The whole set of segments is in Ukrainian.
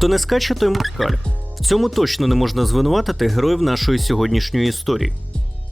Хто не скаче, той москаль. В цьому точно не можна звинуватити героїв нашої сьогоднішньої історії.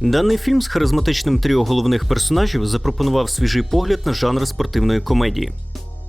Даний фільм з харизматичним тріо головних персонажів запропонував свіжий погляд на жанр спортивної комедії.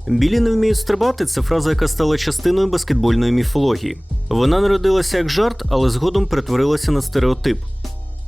Білі не вміють стрибати це фраза, яка стала частиною баскетбольної міфології. Вона народилася як жарт, але згодом перетворилася на стереотип.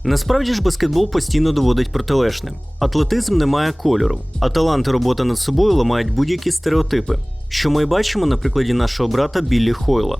Насправді ж баскетбол постійно доводить протилежне. Атлетизм не має кольору, а талант і робота над собою ламають будь-які стереотипи, що ми бачимо на прикладі нашого брата Біллі Хойла.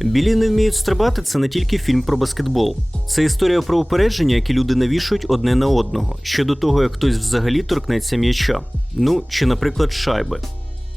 Білі не вміють стрибати це не тільки фільм про баскетбол. Це історія про упередження, які люди навішують одне на одного, ще до того, як хтось взагалі торкнеться м'яча. Ну чи, наприклад, шайби.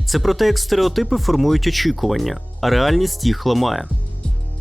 Це про те, як стереотипи формують очікування, а реальність їх ламає.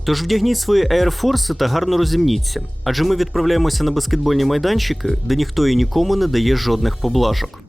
Тож вдягніть свої Air Force та гарно розімніться, адже ми відправляємося на баскетбольні майданчики, де ніхто і нікому не дає жодних поблажок.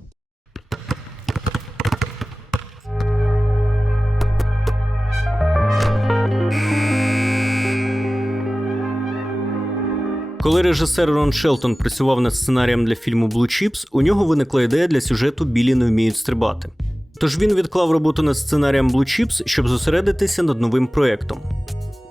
Коли режисер Рон Шелтон працював над сценарієм для фільму Blue Chips, у нього виникла ідея для сюжету Білі не вміють стрибати. Тож він відклав роботу над сценарієм Blue Chips, щоб зосередитися над новим проєктом.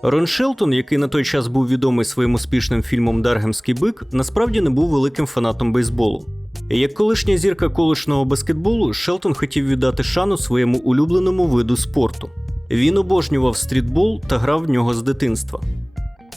Рон Шелтон, який на той час був відомий своїм успішним фільмом Даргемський бик, насправді не був великим фанатом бейсболу. Як колишня зірка колишнього баскетболу, Шелтон хотів віддати шану своєму улюбленому виду спорту. Він обожнював стрітбол та грав в нього з дитинства.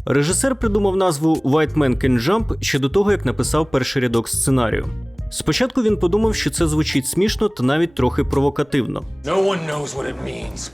Режисер придумав назву White Man Can Jump ще до того, як написав перший рядок сценарію. Спочатку він подумав, що це звучить смішно та навіть трохи провокативно. No means.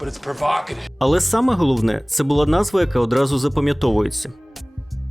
Але саме головне, це була назва, яка одразу запам'ятовується.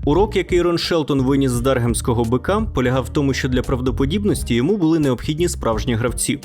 Урок, який Рон Шелтон виніс з Даргемського бика, полягав в тому, що для правдоподібності йому були необхідні справжні гравці.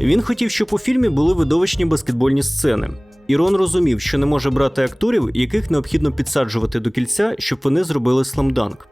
Він хотів, щоб у фільмі були видовищні баскетбольні сцени. І Рон розумів, що не може брати акторів, яких необхідно підсаджувати до кільця, щоб вони зробили сламданк.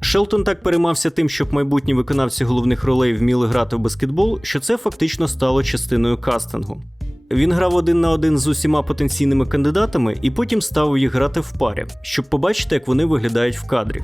Шелтон так переймався тим, щоб майбутні виконавці головних ролей вміли грати в баскетбол, що це фактично стало частиною кастингу. Він грав один на один з усіма потенційними кандидатами і потім ставив їх грати в парі, щоб побачити, як вони виглядають в кадрі.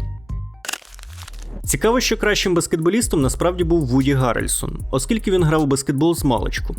Цікаво, що кращим баскетболістом насправді був Вуді Гаррельсон, оскільки він грав у баскетбол з маличку.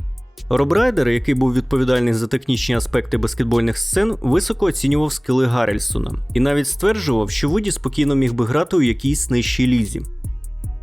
Роб Райдер, який був відповідальний за технічні аспекти баскетбольних сцен, високо оцінював скили Гаррельсона і навіть стверджував, що Вуді спокійно міг би грати у якійсь нижчій лізі.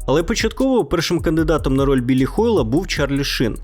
Але початково першим кандидатом на роль Біллі Хойла був Чарлі Шин.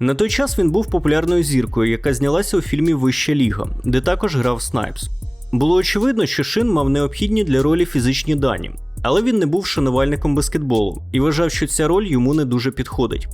На той час він був популярною зіркою, яка знялася у фільмі Вища ліга, де також грав Снайпс. Було очевидно, що Шин мав необхідні для ролі фізичні дані, але він не був шанувальником баскетболу і вважав, що ця роль йому не дуже підходить.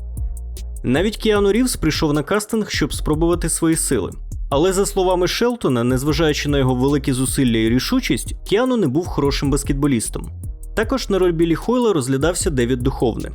Навіть Кіану Рівз прийшов на кастинг, щоб спробувати свої сили. Але за словами Шелтона, незважаючи на його великі зусилля і рішучість, Кіану не був хорошим баскетболістом. Також на роль Білі Хойла розглядався Девід Духовне.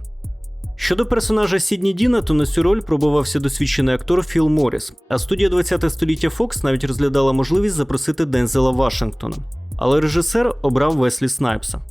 Щодо персонажа Сідні Діна, то на цю роль пробувався досвідчений актор Філ Морріс, а студія 20 століття Фокс навіть розглядала можливість запросити Дензела Вашингтона. Але режисер обрав Веслі Снайпса.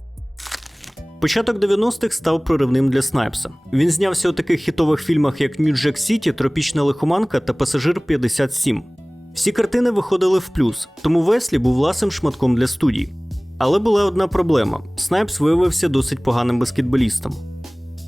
Початок 90-х став проривним для Снайпса. Він знявся у таких хітових фільмах, як Нью Джек Сіті, Тропічна лихоманка та Пасажир 57. Всі картини виходили в плюс, тому Веслі був власним шматком для студії. Але була одна проблема: Снайпс виявився досить поганим баскетболістом.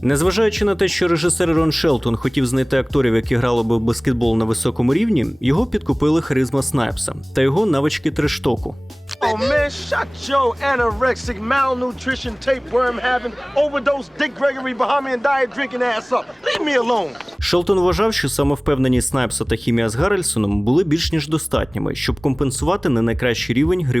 Незважаючи на те, що режисер Рон Шелтон хотів знайти акторів, які грали би в баскетбол на високому рівні, його підкупили харизма Снайпса та його навички трештоку. Oh man, shut your anorexic, malnutrition, tapeworm having, overdose Dick Gregory Bahamian diet drinking ass up. Leave me alone. Шелтон вважав, що самовпевненість Снайпса та хімія з Гаррельсоном були більш ніж достатніми, щоб компенсувати не найкращий рівень гри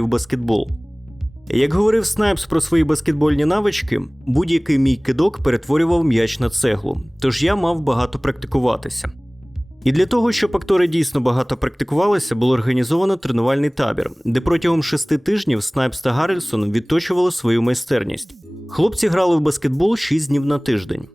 в баскетбол. Як говорив Снайпс про свої баскетбольні навички, будь-який мій кидок перетворював м'яч на цеглу, тож я мав багато практикуватися. І для того, щоб актори дійсно багато практикувалися, було організовано тренувальний табір, де протягом шести тижнів Снайпс та Гаррельсон відточували свою майстерність. Хлопці грали в баскетбол 6 днів на тиждень.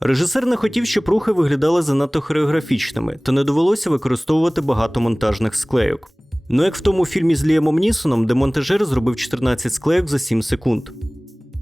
Режисер не хотів, щоб рухи виглядали занадто хореографічними, та не довелося використовувати багато монтажних склейок. Ну як в тому фільмі з Ліамом Нісоном, де монтажер зробив 14 склейок за 7 секунд.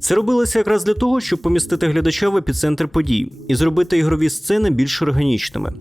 Це робилося якраз для того, щоб помістити глядача в епіцентр подій і зробити ігрові сцени більш органічними.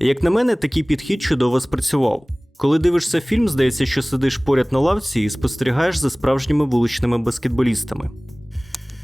Як на мене, такий підхід чудово спрацював. Коли дивишся фільм, здається, що сидиш поряд на лавці і спостерігаєш за справжніми вуличними баскетболістами.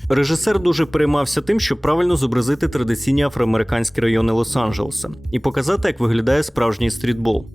Режисер дуже переймався тим, щоб правильно зобразити традиційні афроамериканські райони Лос-Анджелеса і показати, як виглядає справжній стрітбол.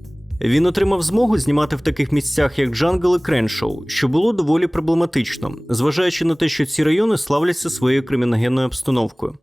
Він отримав змогу знімати в таких місцях, як Джангл і Креншоу, що було доволі проблематично, зважаючи на те, що ці райони славляться своєю криміногенною обстановкою.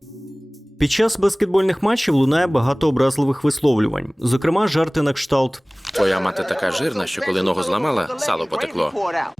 Під час баскетбольних матчів лунає багато образливих висловлювань, зокрема, жарти на кшталт Твоя мати така жирна, що коли ногу зламала, сало потекло.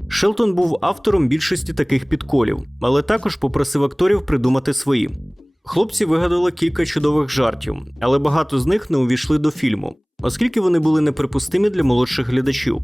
Шелтон був автором більшості таких підколів, але також попросив акторів придумати свої. Хлопці вигадали кілька чудових жартів, але багато з них не увійшли до фільму, оскільки вони були неприпустимі для молодших глядачів.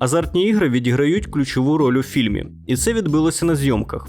Азартні ігри відіграють ключову роль у фільмі, і це відбилося на зйомках.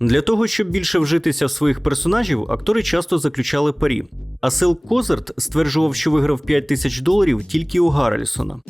Для того, щоб більше вжитися в своїх персонажів, актори часто заключали парі. А Сел Козерт стверджував, що виграв 5 тисяч доларів тільки у Гаррельсона.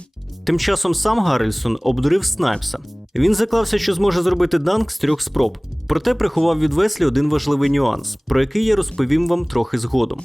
Тим часом сам Гаррельсон обдурив Снайпса. Він заклався, що зможе зробити данк з трьох спроб. Проте приховав від Веслі один важливий нюанс, про який я розповім вам трохи згодом.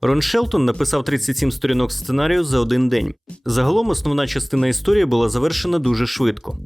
Рон Шелтон написав 37 сторінок сценарію за один день. Загалом основна частина історії була завершена дуже швидко.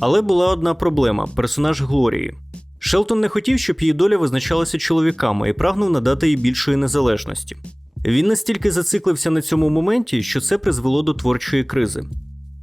Але була одна проблема персонаж Глорії. Шелтон не хотів, щоб її доля визначалася чоловіками і прагнув надати їй більшої незалежності. Він настільки зациклився на цьому моменті, що це призвело до творчої кризи.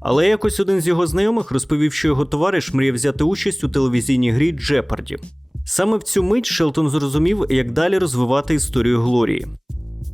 Але якось один з його знайомих розповів, що його товариш мріяв взяти участь у телевізійній грі Джепарді. Саме в цю мить Шелтон зрозумів, як далі розвивати історію Глорії.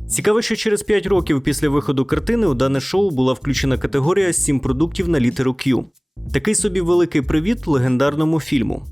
Цікаво, що через 5 років після виходу картини у дане шоу була включена категорія 7 продуктів на літеру Q. Такий собі великий привіт легендарному фільму.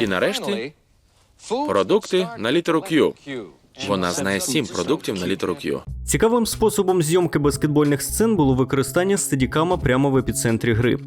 І нарешті продукти на літеру Q. Вона знає сім продуктів на літеру Q. Цікавим способом зйомки баскетбольних сцен було використання стедікама прямо в епіцентрі гри.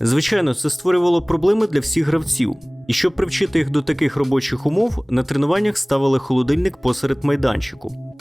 Звичайно, це створювало проблеми для всіх гравців, і щоб привчити їх до таких робочих умов, на тренуваннях ставили холодильник посеред майданчику.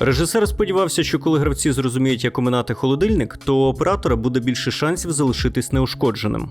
Режисер сподівався, що коли гравці зрозуміють, як оминати холодильник, то у оператора буде більше шансів залишитись неушкодженим.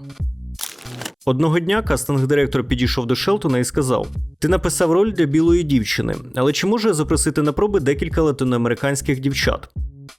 Одного дня кастинг-директор підійшов до Шелтона і сказав: Ти написав роль для білої дівчини, але чи можу я запросити на проби декілька латиноамериканських дівчат?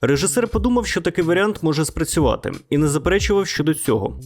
Режисер подумав, що такий варіант може спрацювати, і не заперечував щодо цього.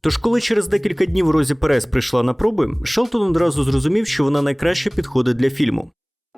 Тож, коли через декілька днів Розі Перес прийшла на проби, Шелтон одразу зрозумів, що вона найкраще підходить для фільму.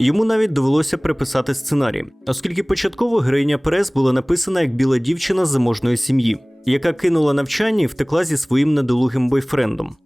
Йому навіть довелося переписати сценарій, оскільки початково героїня Перес була написана як біла дівчина з заможної сім'ї, яка кинула навчання і втекла зі своїм недолугим бойфрендом.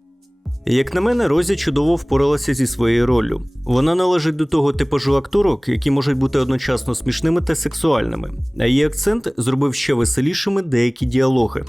Як на мене, Розі чудово впоралася зі своєю роллю. Вона належить до того типажу акторок, які можуть бути одночасно смішними та сексуальними, а її акцент зробив ще веселішими деякі діалоги.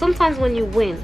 Sometimes when you win,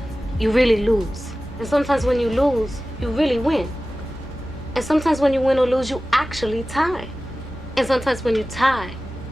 you really lose. And sometimes when you lose, you really win. And sometimes when you win or lose, you actually tie. And sometimes when you tie,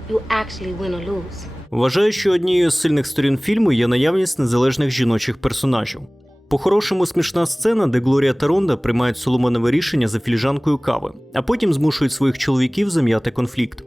you actually win or lose. Вважаю, що однією з сильних сторін фільму є наявність незалежних жіночих персонажів. По-хорошому смішна сцена, де Глорія та Ронда приймають соломонове рішення за філіжанкою кави, а потім змушують своїх чоловіків зам'яти конфлікт.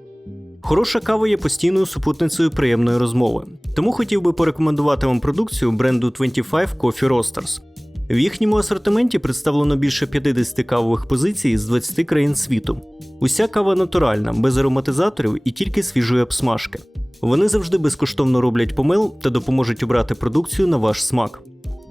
Хороша кава є постійною супутницею приємної розмови. Тому хотів би порекомендувати вам продукцію бренду 25 Coffee Roasters. В їхньому асортименті представлено більше 50 кавових позицій з 20 країн світу. Уся кава натуральна, без ароматизаторів і тільки свіжої обсмажки. Вони завжди безкоштовно роблять помил та допоможуть обрати продукцію на ваш смак.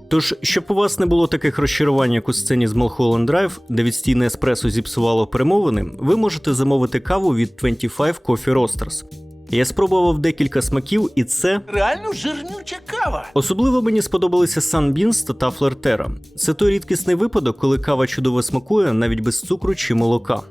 Тож, щоб у вас не було таких розчарувань, як у сцені з Mulholland Drive, де відстійне еспресо зіпсувало перемовини, ви можете замовити каву від 25 Coffee Roasters. Я спробував декілька смаків, і це Реально жирнюча кава. Особливо мені сподобалися Sunbeams та Terra. Це той рідкісний випадок, коли кава чудово смакує навіть без цукру чи молока.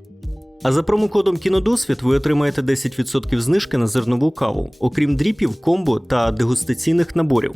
А за промокодом Кінодосвід ви отримаєте 10% знижки на зернову каву, окрім дріпів, комбо та дегустаційних наборів.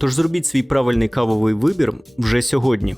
Тож зробіть свій правильний кавовий вибір вже сьогодні.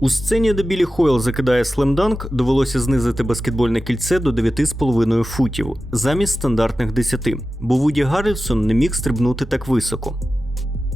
У сцені, де Білі Хойл закидає слемданк, довелося знизити баскетбольне кільце до 9,5 футів замість стандартних 10, бо Вуді Гаррельсон не міг стрибнути так високо.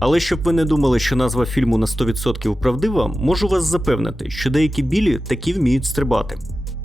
Але щоб ви не думали, що назва фільму на 100% правдива, можу вас запевнити, що деякі білі такі вміють стрибати.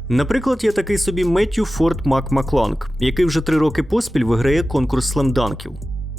Наприклад, є такий собі Меттю Форд Мак Макланг, який вже три роки поспіль виграє конкурс слемданків.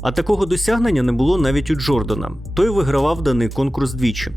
А такого досягнення не було навіть у Джордана, той вигравав даний конкурс двічі.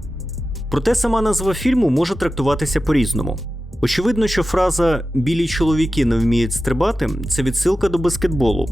Проте сама назва фільму може трактуватися по-різному. Очевидно, що фраза білі чоловіки не вміють стрибати це відсилка до баскетболу.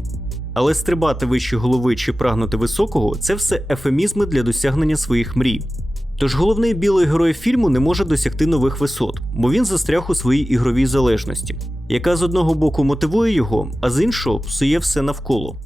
Але стрибати вище голови чи прагнути високого це все ефемізми для досягнення своїх мрій. Тож головний білий герой фільму не може досягти нових висот, бо він застряг у своїй ігровій залежності, яка з одного боку мотивує його, а з іншого псує все навколо.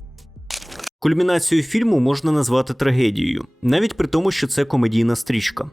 Кульмінацію фільму можна назвати трагедією, навіть при тому, що це комедійна стрічка.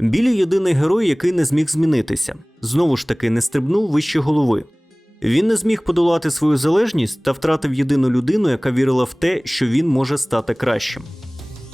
Білі єдиний герой, який не зміг змінитися, знову ж таки не стрибнув вище голови. Він не зміг подолати свою залежність та втратив єдину людину, яка вірила в те, що він може стати кращим.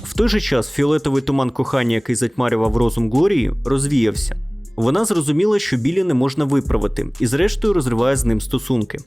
В той же час фіолетовий туман кохання, який затьмарював розум Глорії, розвіявся. Вона зрозуміла, що Білі не можна виправити, і зрештою розриває з ним стосунки.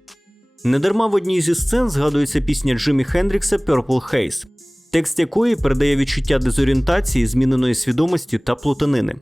Недарма в одній зі сцен згадується пісня Джиммі Хендрікса Purple Haze, текст якої передає відчуття дезорієнтації, зміненої свідомості та плутанини.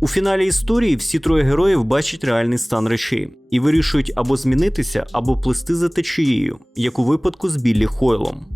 У фіналі історії всі троє героїв бачать реальний стан речей і вирішують або змінитися, або плисти за течією, як у випадку з Біллі Хойлом.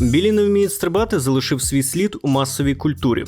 Білі не вміють стрибати залишив свій слід у масовій культурі.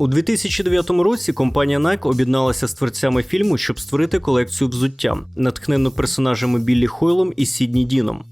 У 2009 році компанія Nike об'єдналася з творцями фільму, щоб створити колекцію взуття, натхнену персонажами Біллі Хойлом і Сідні Діном.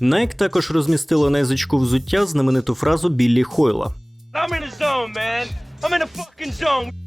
Nike також розмістила на язичку взуття знамениту фразу Біллі Хойла.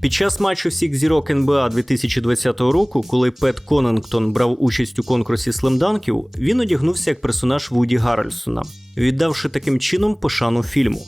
Під час матчу всіх зірок НБА 2020 року, коли Пет Конингтон брав участь у конкурсі слемданків, він одягнувся як персонаж Вуді Гаррельсона, віддавши таким чином пошану фільму.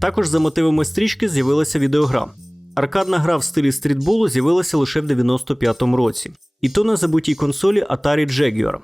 Також за мотивами стрічки з'явилася відеогра. Аркадна гра в стилі стрітболу з'явилася лише в 95-му році, і то на забутій консолі Atari Jaguar.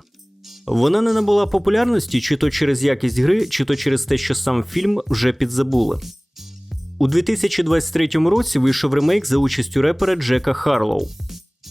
Вона не набула популярності чи то через якість гри, чи то через те, що сам фільм вже підзабули. У 2023 році вийшов ремейк за участю репера Джека Харлоу.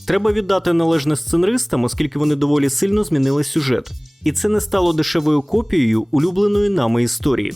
Треба віддати належне сценаристам, оскільки вони доволі сильно змінили сюжет, і це не стало дешевою копією улюбленої нами історії.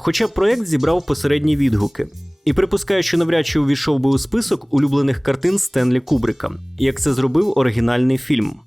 Хоча проект зібрав посередні відгуки, і припускаю, що навряд чи увійшов би у список улюблених картин Стенлі Кубрика, як це зробив оригінальний фільм.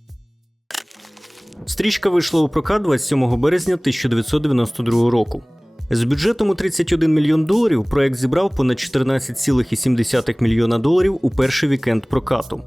Стрічка вийшла у прокат 27 березня 1992 року. З бюджетом у 31 мільйон доларів проект зібрав понад 14,7 мільйона доларів у перший вікенд прокату.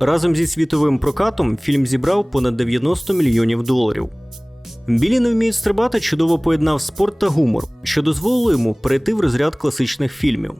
Разом зі світовим прокатом фільм зібрав понад 90 мільйонів доларів. Білі не вміють стрибати чудово поєднав спорт та гумор, що дозволило йому перейти в розряд класичних фільмів.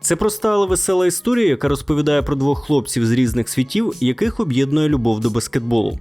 Це проста, але весела історія, яка розповідає про двох хлопців з різних світів, яких об'єднує любов до баскетболу.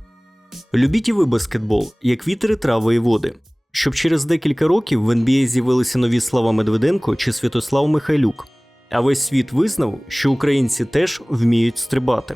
Любіть і ви баскетбол, як вітери, трави і води. Щоб через декілька років в NBA з'явилися нові Слава Медведенко чи Святослав Михайлюк. А весь світ визнав, що українці теж вміють стрибати.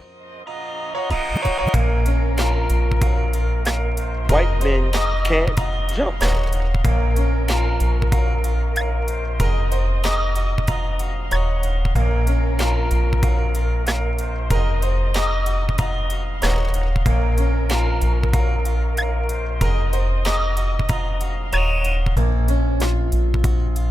Can't jump.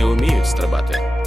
не вміють стрибати.